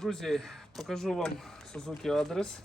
Друзі, покажу вам Suzuki адрес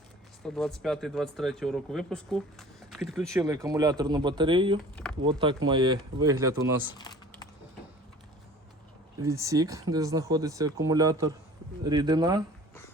125-23 року випуску. Підключили акумуляторну батарею. Ось так має вигляд у нас відсік, де знаходиться акумулятор, рідина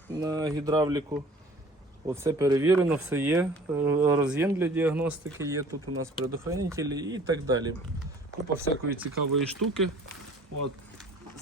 на гідравліку. Оце перевірено, все є. Роз'єм для діагностики є. Тут у нас предохранителі і так далі. Купа всякої цікавої штуки. От.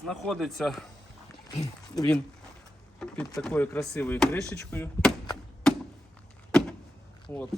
Знаходиться він під такою красивою кришечкою. От.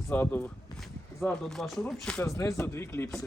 Ззаду, ззаду два шурупчика, знизу дві кліпси.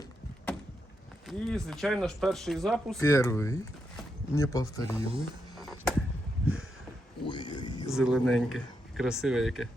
І, звичайно ж, перший запуск Первый, неповторимый. зелененьке, красиве яке.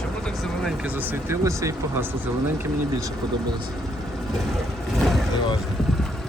Чому так зелененьке засвітилося і погасло? Зелененьке мені більше подобалося.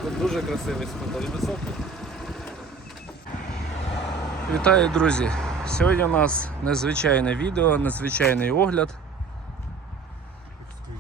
Тут дуже красивий і високий. Вітаю, друзі! Сьогодні у нас незвичайне відео, незвичайний огляд,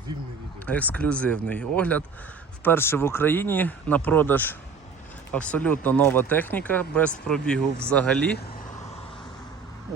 Эксклюзивный видео. ексклюзивний огляд. Вперше в Україні на продаж абсолютно нова техніка, без пробігу взагалі.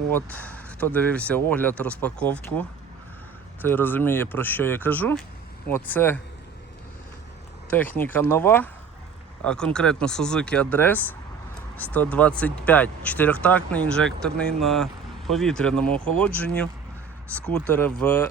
От, хто дивився огляд, розпаковку, той розуміє про що я кажу. Оце техніка нова, а конкретно Suzuki Address 125 чотирьохтактний інжекторний на повітряному охолодженні. Скутера в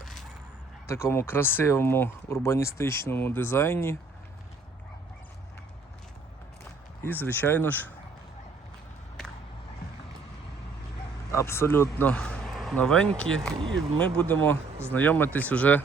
такому красивому урбаністичному дизайні. І, звичайно ж, абсолютно новенькі, і ми будемо знайомитись уже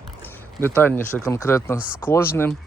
детальніше конкретно з кожним,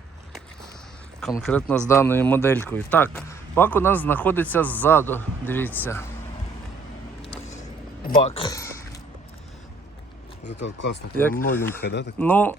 конкретно з даною моделькою. Так, бак у нас знаходиться ззаду, дивіться. Бак. Это классно, Як- прям новенькая, да? Так? Ну,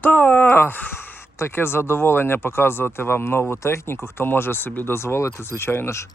Та таке задоволення показувати вам нову техніку, хто може собі дозволити, звичайно ж.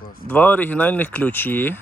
Классно. Два оригінальних ключі.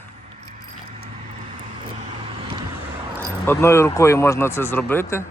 Одною рукою можна це зробити.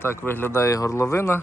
Так виглядає горловина.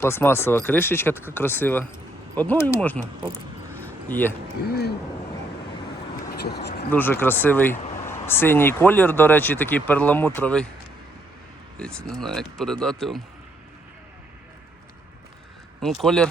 Пластмасова кришечка така красива. Одною можна. Оп. Є. Дуже красивий синій колір, до речі, такий перламутровий. Дивіться, не знаю, як передати вам. Ну, колір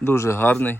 дуже гарний,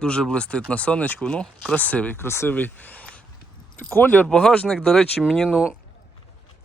дуже блистить на сонечку. Ну, красивий, красивий колір, багажник, до речі, мені ну,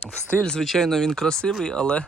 в стиль, звичайно, він красивий, але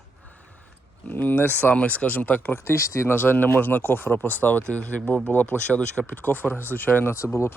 не самий, скажімо так, практичний. На жаль, не можна кофра поставити. Якби була площадочка під кофр, звичайно, це було б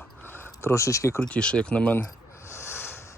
трошечки крутіше, як на мене.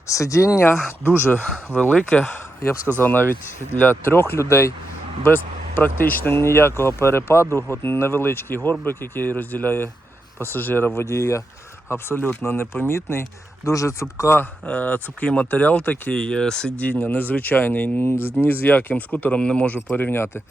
Сидіння дуже велике, я б сказав, навіть для трьох людей, без практично ніякого перепаду. От невеличкий горбик, який розділяє пасажира водія, абсолютно непомітний. Дуже цупка, е, цупкий матеріал такий е, сидіння, незвичайний, ні з- яким скутером не можу порівняти.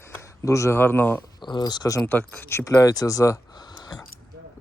Дуже гарно, е, скажімо так, чіпляється за,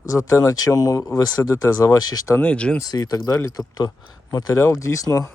за те, на чому ви сидите, за ваші штани, джинси і так далі. Тобто матеріал дійсно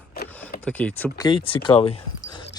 такий цупкий, цікавий.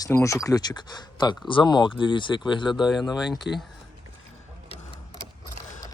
Не можу ключик. Так, замок, дивіться, як виглядає новенький.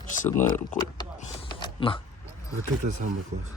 З одною рукою. На. Вот это самый класс.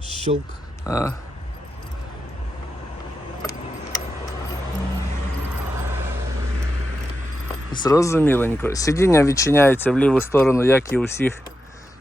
Щелк. А. Зрозуміленько. Сидіння відчиняється в ліву сторону, як і у всіх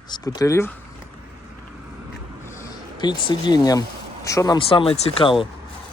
скутерів. Під сидінням. Що нам саме цікаво?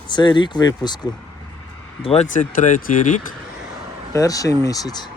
Це рік випуску. 23 рік, перший місяць.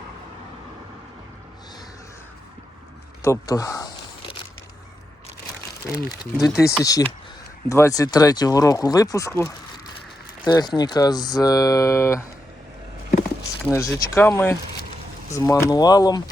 Тобто. 2023 року випуску. Техніка з, е, з книжечками, з мануалом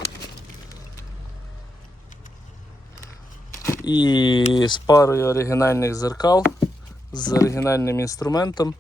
і з парою оригінальних зеркал, з оригінальним інструментом.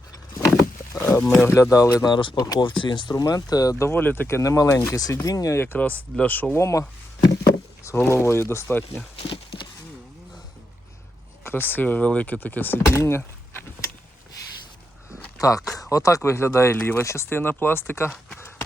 Е, Ми оглядали на розпаковці інструмент. Е, Доволі таке немаленьке сидіння, якраз для шолома. З головою достатньо. Красиве велике таке сидіння. Так, Отак виглядає ліва частина пластика.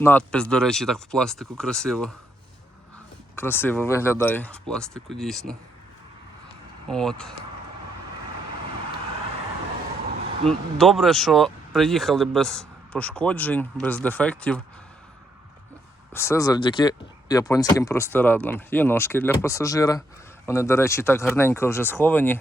Надпис, до речі, так в пластику красиво. Красиво виглядає в пластику, дійсно. От. Добре, що приїхали без пошкоджень, без дефектів. Все завдяки японським простирадлам. Є ножки для пасажира. Вони, до речі, так гарненько вже сховані,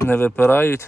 не випирають.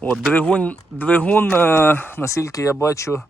От, двигун, двигун, е, наскільки я бачу,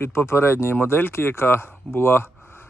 від попередньої модельки, яка була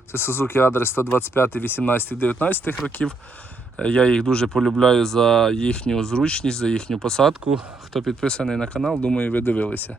це Suzuki Адрес 125, 18, 19 років. Е, Я їх дуже полюбляю за їхню зручність, за їхню посадку. Хто підписаний на канал, думаю, ви дивилися.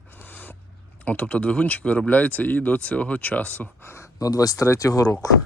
От, тобто двигунчик виробляється і до цього часу, до 23-го року.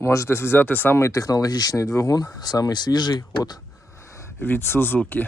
Можете взяти самий технологічний двигун, самий свіжий от, від Suzuki.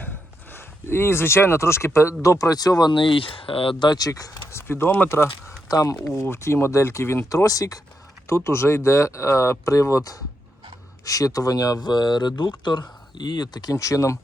І, звичайно, трошки допрацьований е, датчик спідометра. Там у тій модельці він тросик. Тут уже йде е, привод щитування в редуктор і таким чином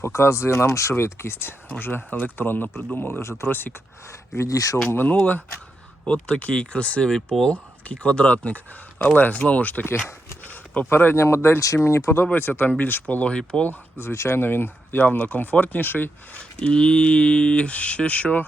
показує нам швидкість. Вже електронно придумали, вже тросик відійшов в минуле. От такий красивий пол, такий квадратник. Але знову ж таки, попередня модель чим мені подобається, там більш пологий пол. Звичайно, він явно комфортніший. І ще що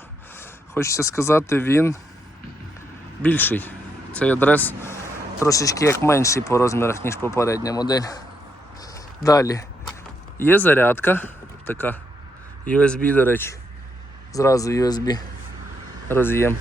хочеться сказати, він більший. Цей адрес трошечки як менший по розмірах, ніж попередня модель. Далі є зарядка, така USB, до речі. Зразу USB роз'єм.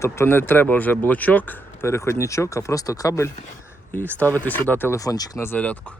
Тобто не треба вже блочок, переходничок, а просто кабель і ставити сюди телефончик на зарядку.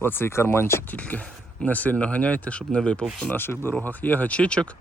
Оцей карманчик тільки. Не сильно ганяйте, щоб не випав по наших дорогах. Є гачичок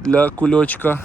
для кульочка.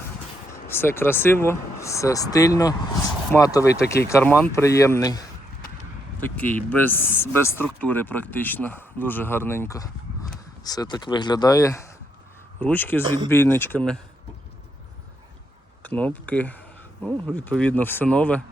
Все красиво, все стильно. Матовий такий карман приємний. Такий, без, без структури практично. Дуже гарненько. Все так виглядає. Ручки з відбійничками. Кнопки. Ну, відповідно, все нове.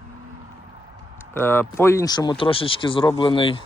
Е, По-іншому трошечки зроблений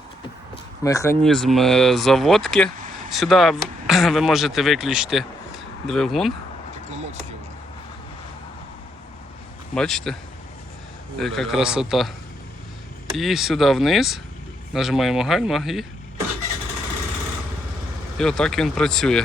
механізм е, заводки. Сюди ви можете виключити двигун. Бачите? Яка красота. І сюди вниз. Нажимаємо гальма і. І отак він працює.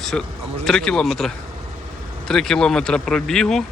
Все. 3 кілометри. 3 кілометри пробігу.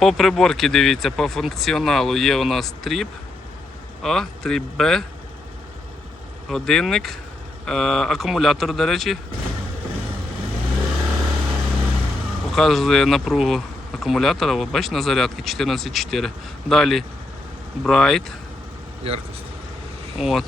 По приборці дивіться, по функціоналу є у нас тріп А, тріп Б, годинник, е, акумулятор, до речі. Показує напругу акумулятора, О, бачите, на зарядці 14,4. Далі Bright. Яркость. От.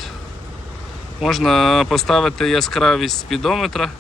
Можна поставити яскравість спідометра.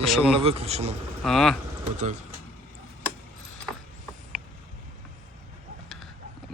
Не, що она он? выключена. А, Вот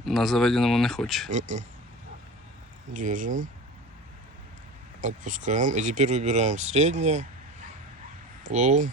на заведеному не хоче. Держим. Отпускаем. И теперь выбираем среднее, low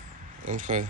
and high.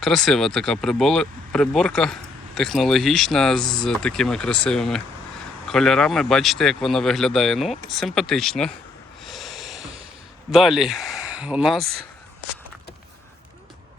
Красива така приборка, технологічна, з такими красивими кольорами. Бачите, як воно виглядає. Ну, симпатично. Далі у нас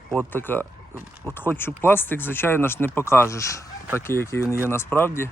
от така. От хочу пластик, звичайно ж, не покажеш, такий, який він є насправді.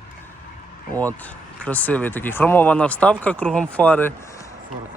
От, красивий такий. Хромована вставка кругом фари.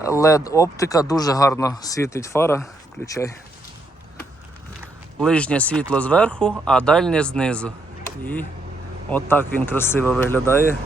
LED оптика дуже гарно світить фара. Включай. Ближнє світло зверху, а дальнє знизу. І от так він красиво виглядає.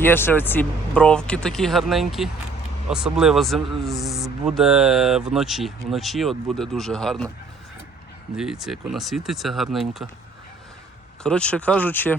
Є ще оці бровки такі гарненькі. Особливо буде вночі. Вночі от буде дуже гарно. Дивіться, як вона світиться гарненько. Коротше кажучи,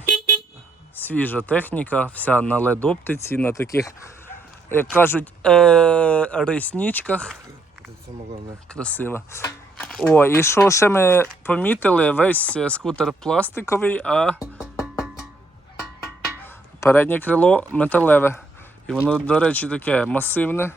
свіжа техніка, вся на LED-оптиці, на таких, як кажуть, е- реснічках. Это самое. Красиво. О, і що ще ми помітили, весь е, скутер пластиковий, а переднє крило металеве. І воно, до речі, таке масивне.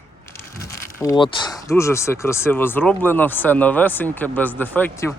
От, дуже все красиво зроблено, все новесеньке, без дефектів.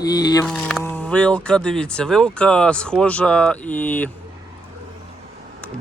І вилка, дивіться, вилка схожа і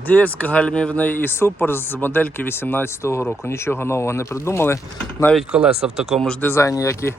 Диск гальмівний і супер з модельки 18-го року. Нічого нового не придумали. Навіть колеса в такому ж дизайні, як і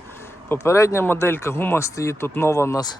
попередня моделька. Гума стоїть тут нова у нас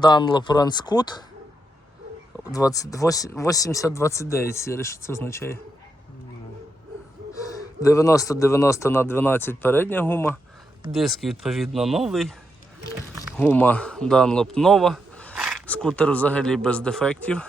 Dunlop Run Scoot 8029 сірий, що це означає? 90-90 на 12 передня гума. Диск відповідно новий. Гума Dunlop нова. Скутер взагалі без дефектів.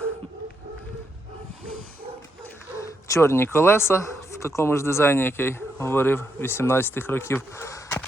Чорні колеса в такому ж дизайні, який говорив 18-х років.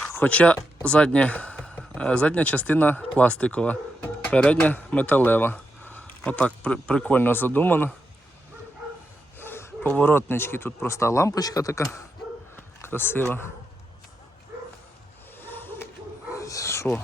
Хоча задня, е, задня частина пластикова, передня металева. Отак при- прикольно задумано. Поворотнички, тут проста лампочка така красива. Що?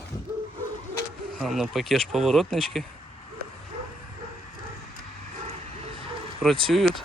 А ну пакеш поворотнички. Працюють.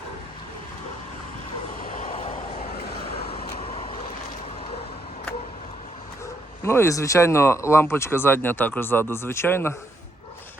Ну і звичайно лампочка задня також ззаду звичайна.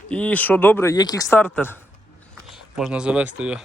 І що добре, є кікстартер. Можна завести його.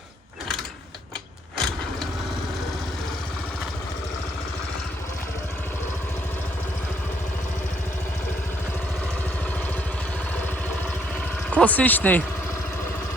Класичний,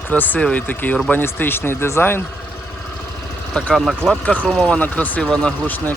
красивий такий урбаністичний дизайн. Така накладка хромована, красива на глушник.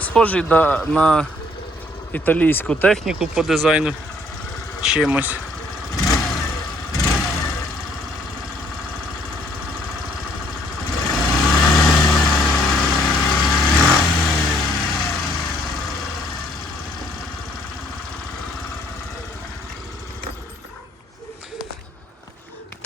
Схожий на італійську техніку по дизайну чимось.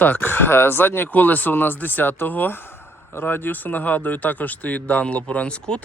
Так, е, заднє колесо у нас 10-го радіусу, нагадую, також стоїть Dunlop Run.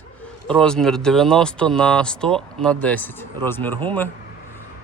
Розмір 90 на 100 на 10 розмір гуми.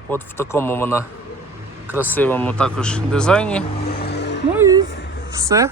От в такому вона красивому також дизайні. Ну і все.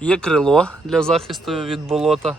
Є крило для захисту від болота.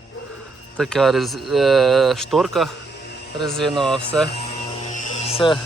Така рез... е... шторка резинова, все. Все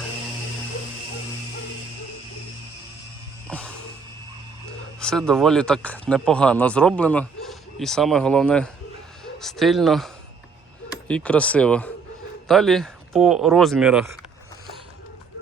все доволі так непогано зроблено. І саме головне стильно і красиво. Далі по розмірах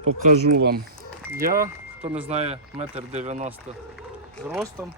покажу вам. Я, хто не знає, метр 90 зростом.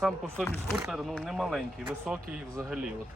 Сам по собі скутер ну, не маленький, високий взагалі. От.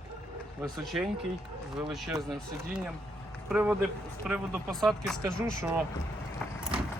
Височенький, з величезним сидінням. З приводу, з приводу посадки скажу, що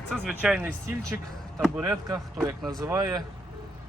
це звичайний стільчик, табуретка, хто як називає.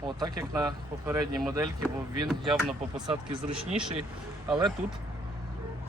О, так як на попередній модельці, бо він явно по посадці зручніший, але тут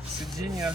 сидіння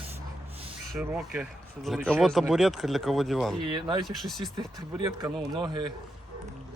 широке, Для кого табуретка, для кого диван. І навіть якщо сісти табуретка, ну ноги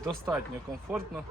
достатньо комфортно.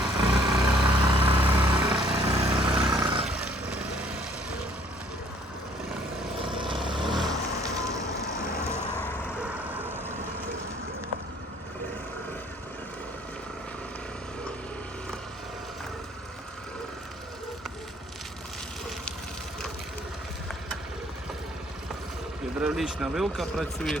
Гідравлічна вилка працює.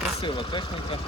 Красива техніка.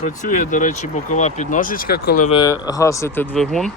Працює, до речі, бокова підножечка, коли ви гасите двигун.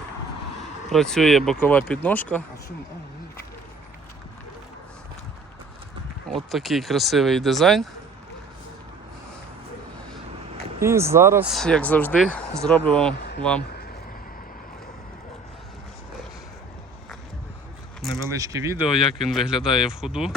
Працює бокова підножка. От такий красивий дизайн. І зараз, як завжди, зробимо вам невеличке відео, як він виглядає в ходу.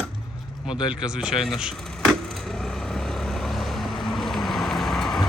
Моделька, звичайно ж.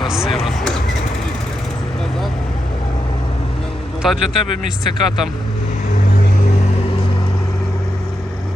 Красива. Та для тебе місцяка там.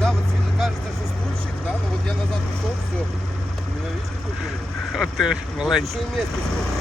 Да, вот сильно кажется, что стульчик, да, но вот я назад ушел, все. От ти маленький. Еще и сколько.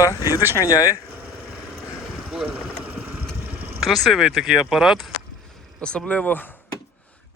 Так, їдеш міняє. Красивий такий апарат. Особливо,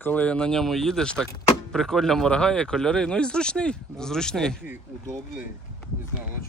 коли на ньому їдеш, так прикольно моргає, кольори. Ну і зручний. Зручний. Удобний. Не знаю.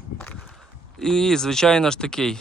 І, звичайно ж, такий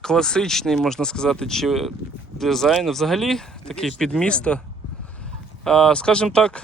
класичний, можна сказати, чи дизайн. Взагалі такий під місто. Скажімо так,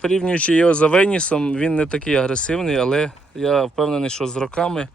порівнюючи його з Авенісом, він не такий агресивний, але я впевнений, що з роками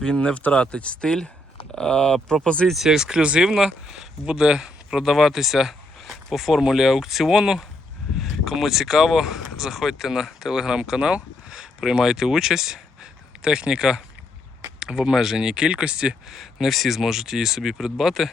він не втратить стиль. Пропозиція ексклюзивна буде продаватися по формулі аукціону. Кому цікаво, заходьте на телеграм-канал, приймайте участь. Техніка в обмеженій кількості, не всі зможуть її собі придбати.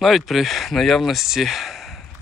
Навіть при наявності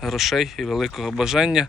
грошей і великого бажання.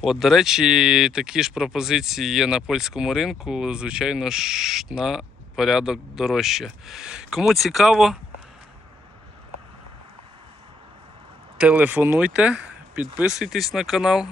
От, до речі, такі ж пропозиції є на польському ринку, звичайно ж, на порядок дорожче. Кому цікаво, телефонуйте, підписуйтесь на канал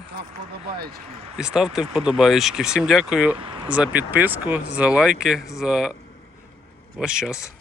і ставте вподобаєчки. Всім дякую за підписку, за лайки, за ваш час.